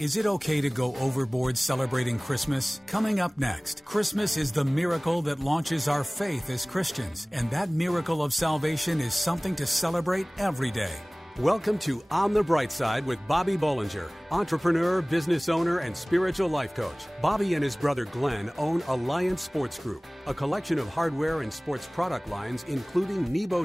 Is it okay to go overboard celebrating Christmas? Coming up next, Christmas is the miracle that launches our faith as Christians, and that miracle of salvation is something to celebrate every day. Welcome to On the Bright Side with Bobby Bollinger, entrepreneur, business owner, and spiritual life coach. Bobby and his brother Glenn own Alliance Sports Group, a collection of hardware and sports product lines, including Nebo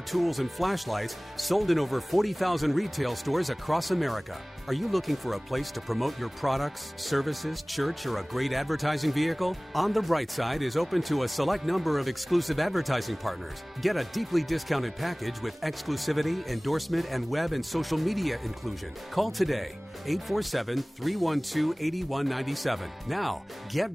tools and flashlights, sold in over 40,000 retail stores across America. Are you looking for a place to promote your products, services, church, or a great advertising vehicle? On the Bright Side is open to a select number of exclusive advertising partners. Get a deeply discounted package with exclusivity, endorsement, and web and social media inclusion. Call today 847 312 8197. Now, get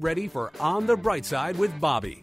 ready for On the Bright Side with Bobby.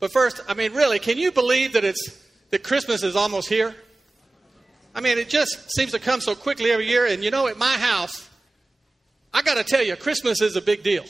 But first, I mean, really, can you believe that it's that Christmas is almost here? I mean, it just seems to come so quickly every year. And you know, at my house, I got to tell you, Christmas is a big deal.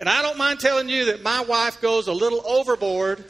And I don't mind telling you that my wife goes a little overboard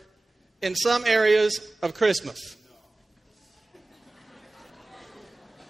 in some areas of Christmas.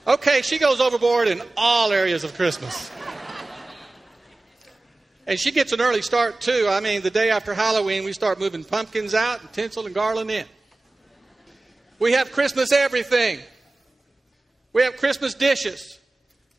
Okay, she goes overboard in all areas of Christmas. And she gets an early start, too. I mean, the day after Halloween, we start moving pumpkins out and tinsel and garland in. We have Christmas everything. We have Christmas dishes,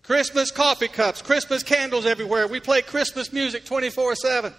Christmas coffee cups, Christmas candles everywhere. We play Christmas music 24 7.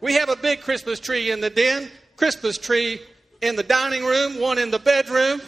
We have a big Christmas tree in the den, Christmas tree in the dining room, one in the bedroom,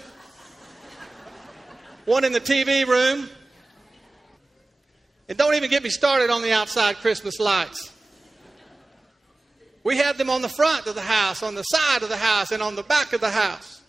one in the TV room. And don't even get me started on the outside Christmas lights. We have them on the front of the house, on the side of the house, and on the back of the house.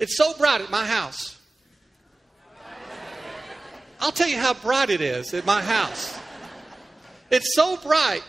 It's so bright at my house. I'll tell you how bright it is at my house. It's so bright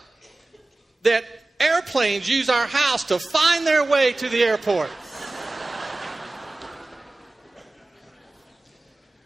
that airplanes use our house to find their way to the airport.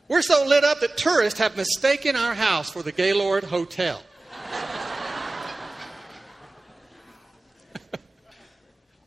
We're so lit up that tourists have mistaken our house for the Gaylord Hotel.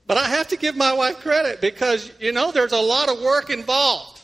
But I have to give my wife credit because, you know, there's a lot of work involved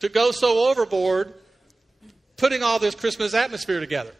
to go so overboard putting all this Christmas atmosphere together.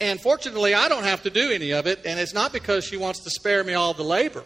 And fortunately, I don't have to do any of it, and it's not because she wants to spare me all the labor.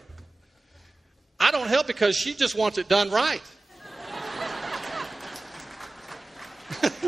I don't help because she just wants it done right.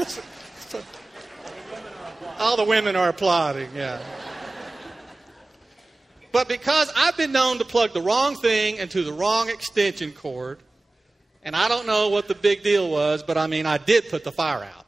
all the women are applauding, yeah. But because I've been known to plug the wrong thing into the wrong extension cord, and I don't know what the big deal was, but I mean, I did put the fire out.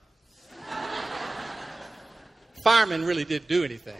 Fireman really didn't do anything.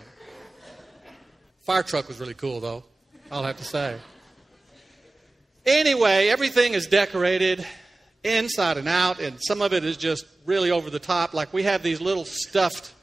Fire truck was really cool, though, I'll have to say. Anyway, everything is decorated inside and out, and some of it is just really over the top. Like we have these little stuffed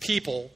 people,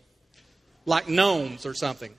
like gnomes or something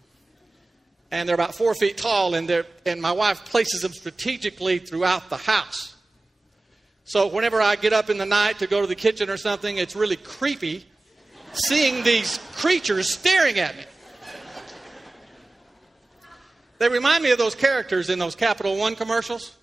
and they're about four feet tall, and, and my wife places them strategically throughout the house. So whenever I get up in the night to go to the kitchen or something, it's really creepy seeing these creatures staring at me. They remind me of those characters in those Capital One commercials.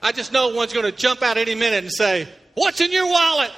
I just know one's going to jump out any minute and say, What's in your wallet?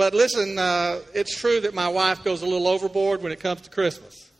But listen, uh, it's true that my wife goes a little overboard when it comes to Christmas.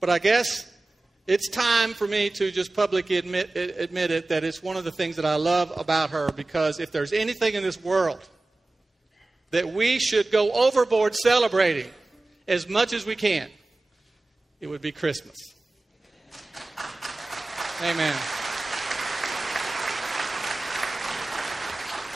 But I guess it's time for me to just publicly admit, admit it that it's one of the things that I love about her because if there's anything in this world that we should go overboard celebrating as much as we can, it would be Christmas. Amen.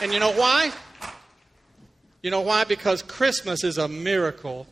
And you know why? You know why? Because Christmas is a miracle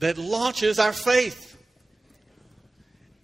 that launches our faith.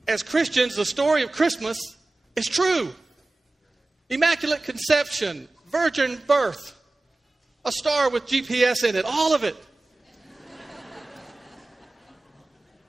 As Christians, the story of Christmas is true Immaculate Conception, Virgin Birth, a star with GPS in it, all of it.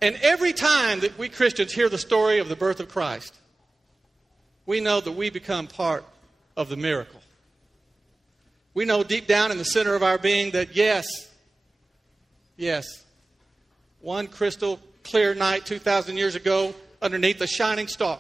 and every time that we Christians hear the story of the birth of Christ, we know that we become part of the miracle. We know deep down in the center of our being that yes, yes, one crystal clear night 2,000 years ago, underneath a shining star,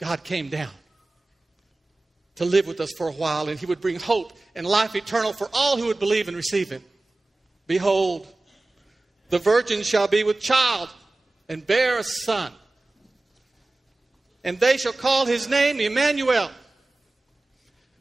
God came down to live with us for a while, and he would bring hope and life eternal for all who would believe and receive him. Behold, the virgin shall be with child and bear a son, and they shall call his name Emmanuel,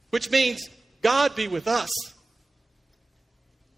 which means God be with us.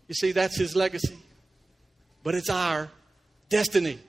You see, that's his legacy, but it's our destiny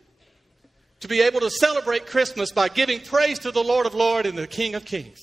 to be able to celebrate Christmas by giving praise to the Lord of Lords and the King of Kings.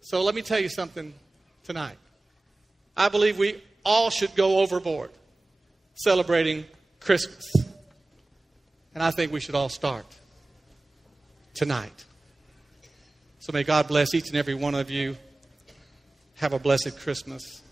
So let me tell you something tonight. I believe we all should go overboard celebrating Christmas. And I think we should all start tonight. So may God bless each and every one of you. Have a blessed Christmas.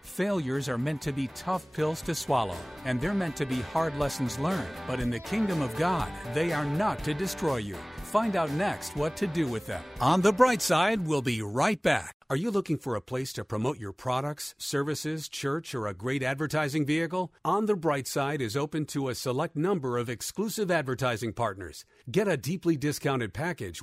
Failures are meant to be tough pills to swallow, and they're meant to be hard lessons learned. But in the kingdom of God, they are not to destroy you. Find out next what to do with them. On the bright side, we'll be right back. Are you looking for a place to promote your products, services, church, or a great advertising vehicle? On the Bright Side is open to a select number of exclusive advertising partners. Get a deeply discounted package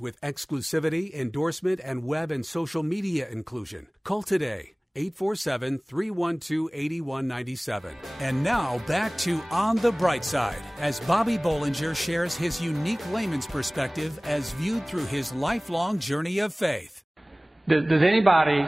with exclusivity, endorsement, and web and social media inclusion. Call today 847 312 8197. And now back to On the Bright Side as Bobby Bollinger shares his unique layman's perspective as viewed through his lifelong journey of faith. Does, does anybody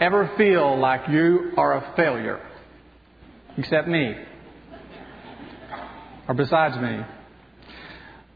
ever feel like you are a failure? Except me. Or besides me?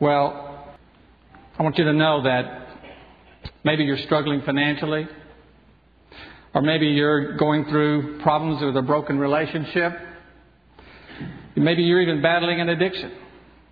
Well, I want you to know that maybe you're struggling financially. Or maybe you're going through problems with a broken relationship. Maybe you're even battling an addiction.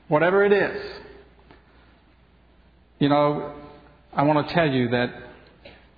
Whatever it is. You know, I want to tell you that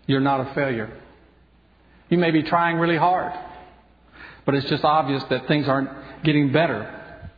you're not a failure. You may be trying really hard, but it's just obvious that things aren't getting better.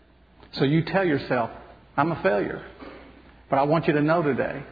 So you tell yourself, I'm a failure. But I want you to know today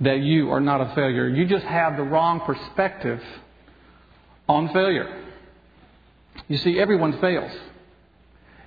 that you are not a failure. You just have the wrong perspective on failure. You see, everyone fails.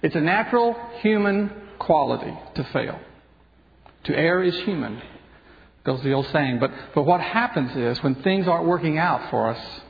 It's a natural human quality to fail. To err is human, goes the old saying. But, but what happens is when things aren't working out for us,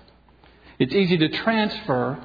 it's easy to transfer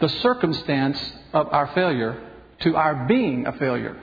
the circumstance of our failure to our being a failure.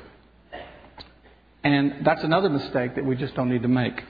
And that's another mistake that we just don't need to make.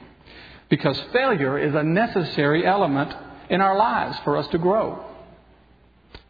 Because failure is a necessary element in our lives for us to grow.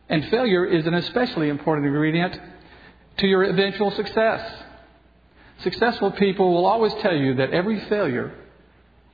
And failure is an especially important ingredient to your eventual success. Successful people will always tell you that every failure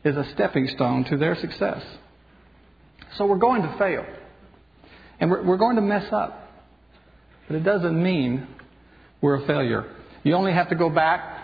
is a stepping stone to their success. So we're going to fail. And we're, we're going to mess up. But it doesn't mean we're a failure. You only have to go back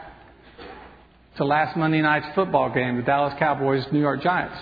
to last Monday night's football game, the Dallas Cowboys New York Giants,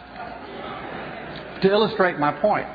to illustrate my point.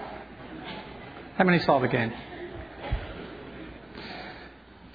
How many saw the game?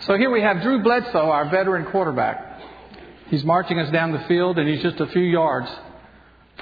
So here we have Drew Bledsoe, our veteran quarterback. He's marching us down the field, and he's just a few yards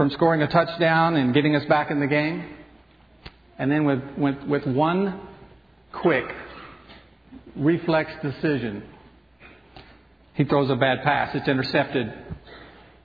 from scoring a touchdown and getting us back in the game. And then with, with, with one quick reflex decision, he throws a bad pass. It's intercepted.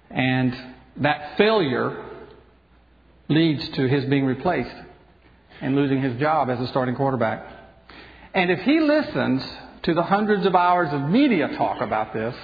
And that failure leads to his being replaced and losing his job as a starting quarterback. And if he listens to the hundreds of hours of media talk about this,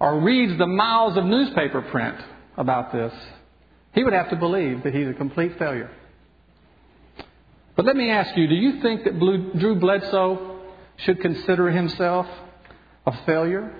or reads the miles of newspaper print about this, he would have to believe that he's a complete failure. But let me ask you do you think that Drew Bledsoe should consider himself a failure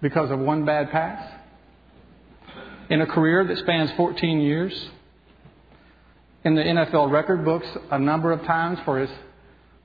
because of one bad pass? In a career that spans 14 years? In the NFL record books, a number of times for his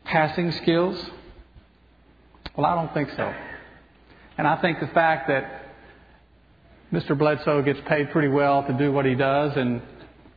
passing skills? Well, I don't think so. And I think the fact that Mr. Bledsoe gets paid pretty well to do what he does, and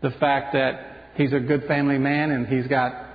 the fact that he's a good family man and he's got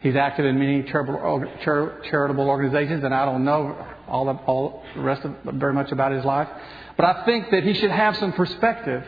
he's active in many charitable, charitable organizations, and I don't know all the, all the rest of very much about his life, but I think that he should have some perspective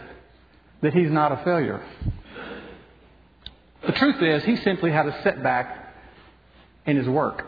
that he's not a failure. The truth is, he simply had a setback in his work.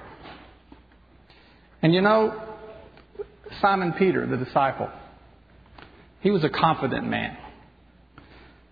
And you know, Simon Peter, the disciple, he was a confident man.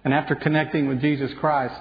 and after connecting with Jesus Christ,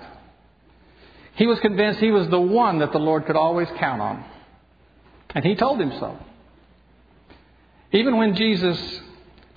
he was convinced he was the one that the Lord could always count on. And he told him so. Even when Jesus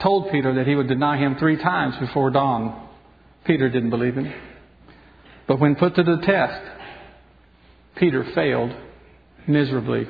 told Peter that he would deny him three times before dawn, Peter didn't believe him. But when put to the test, Peter failed miserably,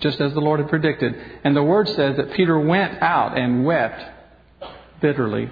just as the Lord had predicted. And the word says that Peter went out and wept bitterly.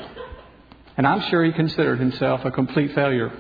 And I'm sure he considered himself a complete failure.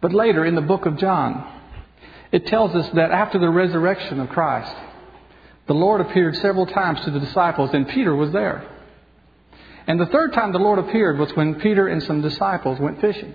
But later in the book of John, it tells us that after the resurrection of Christ, the Lord appeared several times to the disciples, and Peter was there. And the third time the Lord appeared was when Peter and some disciples went fishing.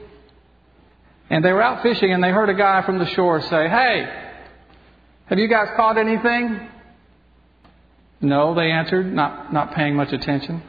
And they were out fishing, and they heard a guy from the shore say, Hey, have you guys caught anything? No, they answered, not, not paying much attention.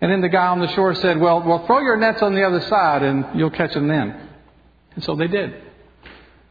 And then the guy on the shore said, Well, well, throw your nets on the other side, and you'll catch them then. And so they did.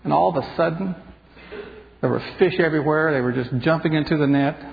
And all of a sudden, there were fish everywhere. They were just jumping into the net.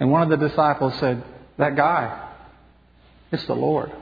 And one of the disciples said, That guy, it's the Lord.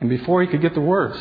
And before he could get the words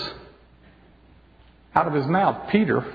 out of his mouth, Peter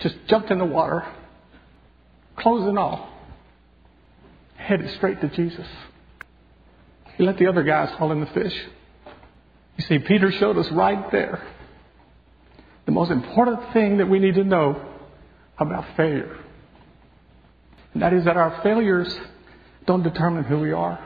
just jumped in the water, clothes and all, headed straight to Jesus. He let the other guys haul in the fish. You see, Peter showed us right there the most important thing that we need to know about failure. And that is that our failures don't determine who we are,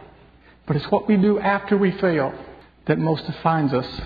but it's what we do after we fail that most defines us.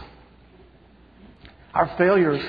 Our failures,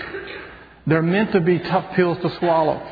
they're meant to be tough pills to swallow,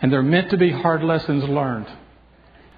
and they're meant to be hard lessons learned.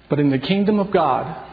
But in the kingdom of God,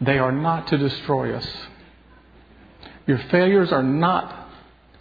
they are not to destroy us. Your failures are not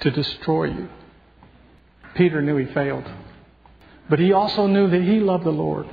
to destroy you. Peter knew he failed. But he also knew that he loved the Lord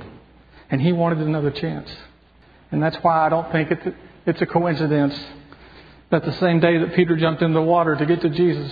and he wanted another chance. And that's why I don't think it's a, coincidence that the same day that Peter jumped in the water to get to Jesus,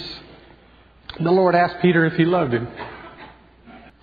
the Lord asked Peter if he loved him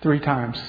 three times.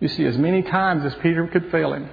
You see, as many times as Peter could fail him,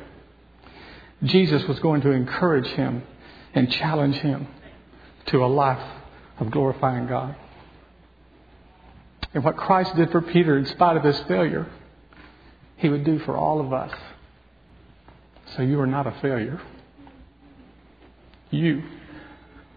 Jesus was going to encourage him and challenge him to a life of glorifying God. And what Christ did for Peter, in spite of his failure, he would do for all of us. So you are not a failure. You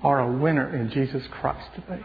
are a winner in Jesus Christ today.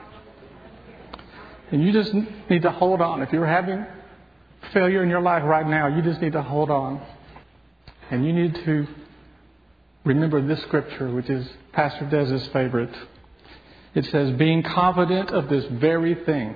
And you just need to hold on. If you're having failure in your life right now, you just need to hold on. And you need to remember this scripture, which is Pastor Dez's favorite. It says, Being confident of this very thing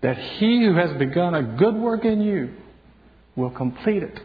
that he who has begun a good work in you will complete it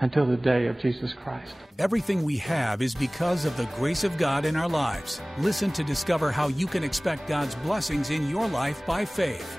until the day of Jesus Christ. Everything we have is because of the grace of God in our lives. Listen to discover how you can expect God's blessings in your life by faith.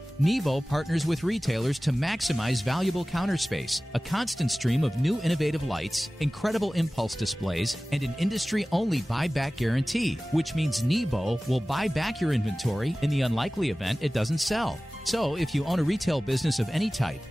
Nebo partners with retailers to maximize valuable counter space, a constant stream of new innovative lights, incredible impulse displays, and an industry only buyback guarantee, which means Nebo will buy back your inventory in the unlikely event it doesn't sell. So, if you own a retail business of any type,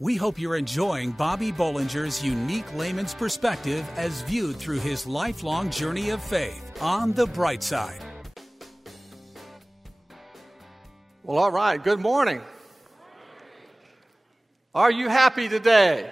We hope you're enjoying Bobby Bollinger's unique layman's perspective as viewed through his lifelong journey of faith on the bright side. Well, all right. Good morning. Are you happy today?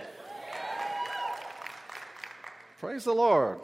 Praise the Lord.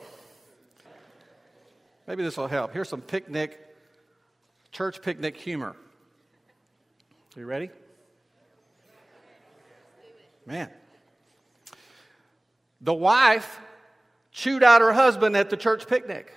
Maybe this will help. Here's some picnic, church picnic humor. Are you ready? Man. The wife chewed out her husband at the church picnic.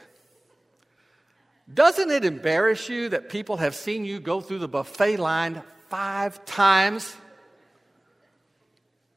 Doesn't it embarrass you that people have seen you go through the buffet line five times?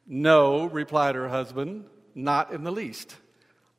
No, replied her husband, not in the least.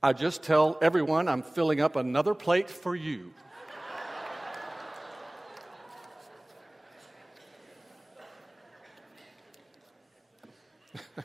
I just tell everyone I'm filling up another plate for you.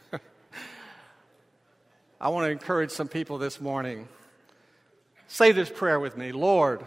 I want to encourage some people this morning. Say this prayer with me Lord,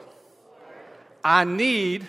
I need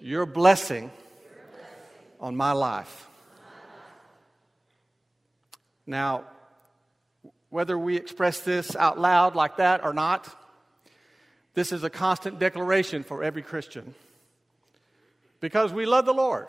your blessing on my life. Now, whether we express this out loud like that or not, this is a constant declaration for every Christian. Because we love the Lord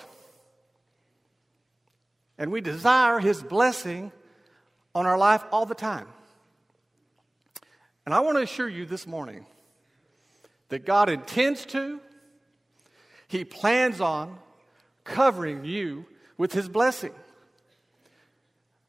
and we desire His blessing on our life all the time. And I want to assure you this morning that God intends to, He plans on covering you with His blessing.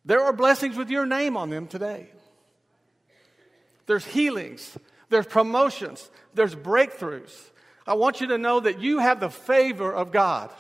There are blessings with your name on them today. There's healings, there's promotions, there's breakthroughs. I want you to know that you have the favor of God.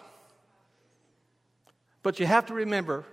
But you have to remember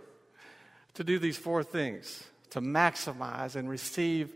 to do these four things to maximize and receive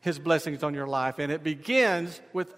His blessings on your life. And it begins with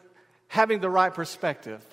having the right perspective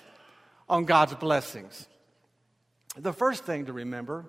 on God's blessings. The first thing to remember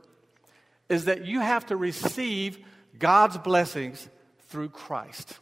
is that you have to receive God's blessings through Christ.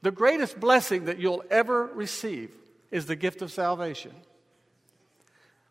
The greatest blessing that you'll ever receive is the gift of salvation.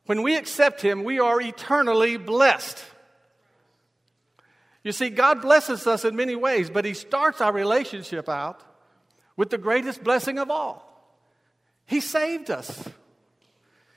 When we accept Him, we are eternally blessed. You see, God blesses us in many ways, but He starts our relationship out with the greatest blessing of all. He saved us,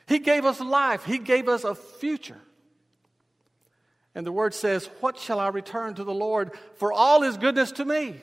He gave us life, He gave us a future. And the word says, What shall I return to the Lord for all His goodness to me?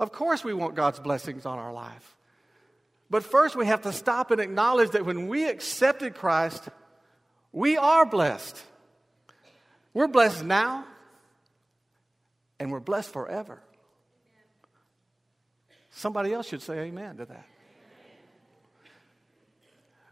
Of course, we want God's blessings on our life. But first, we have to stop and acknowledge that when we accepted Christ, we are blessed. We're blessed now, and we're blessed forever. Somebody else should say amen to that.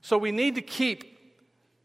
So we need to keep,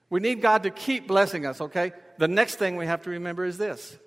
we need God to keep blessing us, okay? The next thing we have to remember is this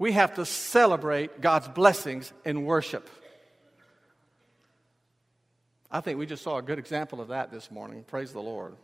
we have to celebrate God's blessings in worship. I think we just saw a good example of that this morning. Praise the Lord.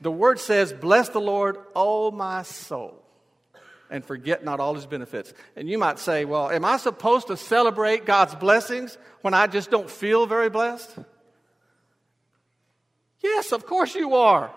The word says, Bless the Lord, O my soul and forget not all his benefits. And you might say, well, am I supposed to celebrate God's blessings when I just don't feel very blessed? Yes, of course you are.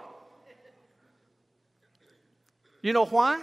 You know why?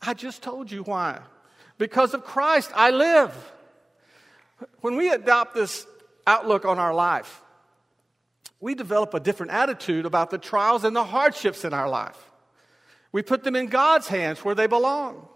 I just told you why. Because of Christ, I live. When we adopt this outlook on our life, we develop a different attitude about the trials and the hardships in our life. We put them in God's hands where they belong.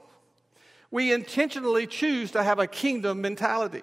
We intentionally choose to have a kingdom mentality,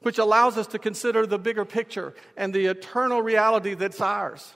which allows us to consider the bigger picture and the eternal reality that's ours.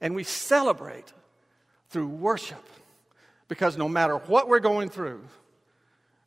And we celebrate through worship because no matter what we're going through,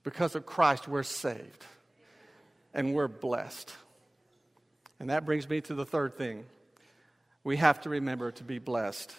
because of Christ, we're saved and we're blessed. And that brings me to the third thing. We have to remember to be blessed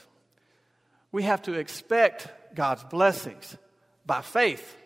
we have to expect God's blessings by faith.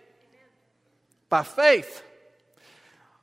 By faith.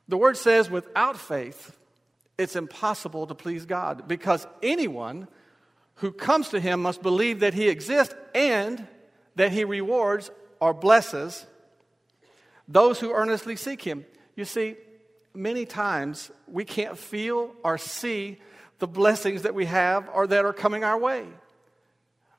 The word says, without faith, it's impossible to please God because anyone who comes to Him must believe that He exists and that He rewards or blesses those who earnestly seek Him. You see, many times we can't feel or see the blessings that we have or that are coming our way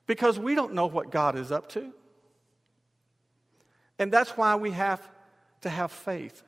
because we don't know what God is up to. And that's why we have to have faith.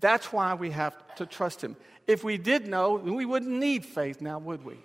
That's why we have to trust Him. If we did know, we wouldn't need faith now, would we?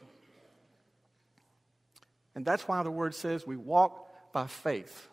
And that's why the word says we walk by faith,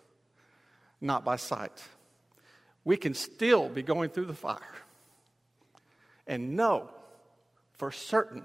not by sight. We can still be going through the fire and know for certain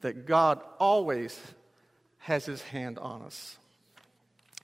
that God always has his hand on us.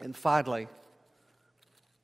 And finally,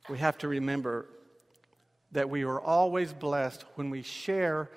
we have to remember that we are always blessed when we share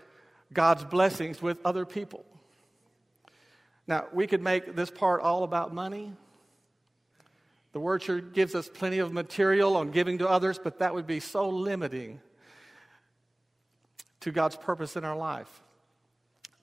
God's blessings with other people. Now, we could make this part all about money. The Word sure gives us plenty of material on giving to others, but that would be so limiting to God's purpose in our life.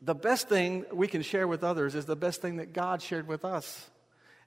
The best thing we can share with others is the best thing that God shared with us,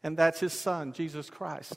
and that's His Son, Jesus Christ.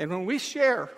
And when we share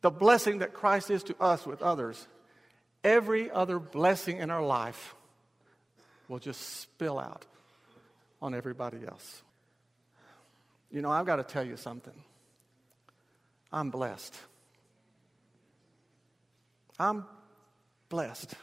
the blessing that Christ is to us with others, every other blessing in our life will just spill out on everybody else. You know, I've got to tell you something. I'm blessed. I'm blessed.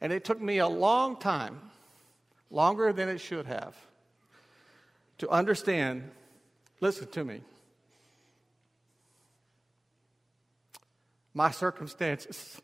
And it took me a long time, longer than it should have, to understand listen to me. My circumstances.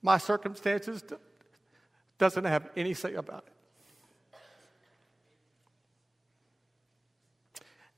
My circumstances doesn't have any say about it.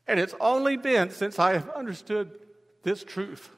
And it's only been since I have understood this truth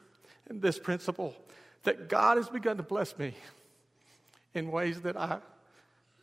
and this principle that God has begun to bless me in ways that I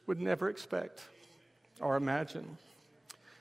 would never expect or imagine.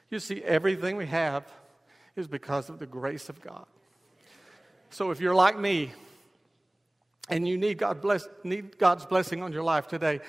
You see, everything we have is because of the grace of God. So if you're like me and you need, God bless, need God's blessing on your life today,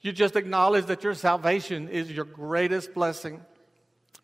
you just acknowledge that your salvation is your greatest blessing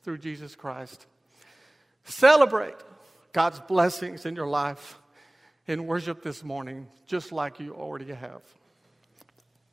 through Jesus Christ. Celebrate God's blessings in your life in worship this morning, just like you already have.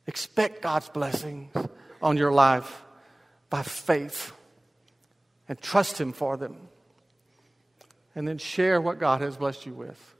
Expect God's blessings on your life by faith and trust Him for them. And then share what God has blessed you with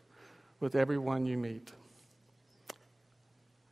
with everyone you meet.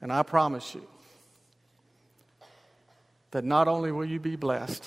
And I promise you that not only will you be blessed,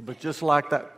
but just like that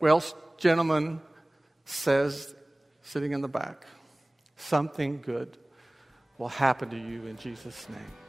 Welsh gentleman says, sitting in the back, something good will happen to you in Jesus' name.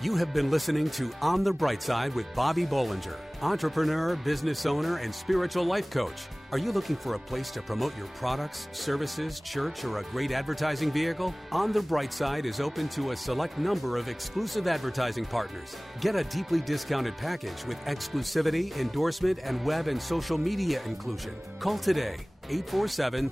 You have been listening to On the Bright Side with Bobby Bollinger, entrepreneur, business owner, and spiritual life coach. Are you looking for a place to promote your products, services, church, or a great advertising vehicle? On the Bright Side is open to a select number of exclusive advertising partners. Get a deeply discounted package with exclusivity, endorsement, and web and social media inclusion. Call today 847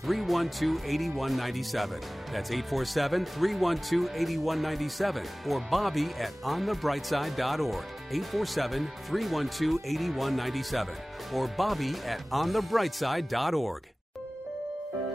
312 8197. That's 847 312 8197 or Bobby at onthebrightside.org. 847 312 8197 or Bobby at onthebrightside.org.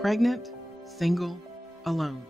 Pregnant, single, alone.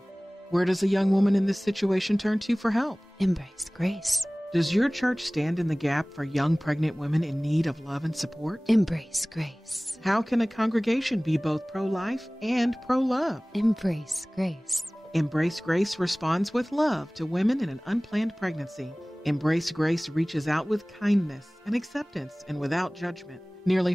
Where does a young woman in this situation turn to for help? Embrace grace. Does your church stand in the gap for young pregnant women in need of love and support? Embrace grace. How can a congregation be both pro life and pro love? Embrace grace. Embrace Grace responds with love to women in an unplanned pregnancy. Embrace Grace reaches out with kindness and acceptance and without judgment. Nearly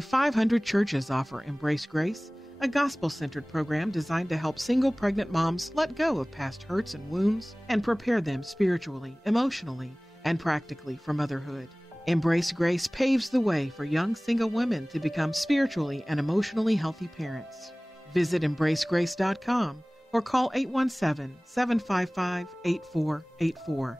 500 churches offer Embrace Grace, a gospel centered program designed to help single pregnant moms let go of past hurts and wounds and prepare them spiritually, emotionally, and practically for motherhood. Embrace Grace paves the way for young single women to become spiritually and emotionally healthy parents. Visit embracegrace.com or call 817 755 8484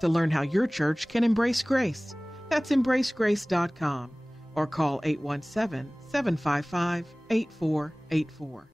to learn how your church can embrace grace. That's embracegrace.com or call 817 755 8484.